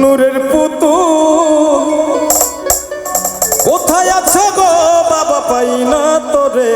নূরের পুতু কোথায় আছে গো বাবা পাই না তোরে?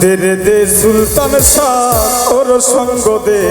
দেরে দে সুলতান শাহ ওর সঙ্গ দে।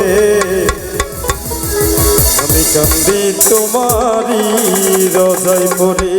আমি কান্দি তোমারি রজাই পরে।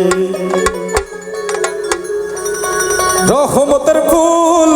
রহমতের ফুল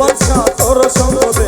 বাদশাহ তোর সম্পদ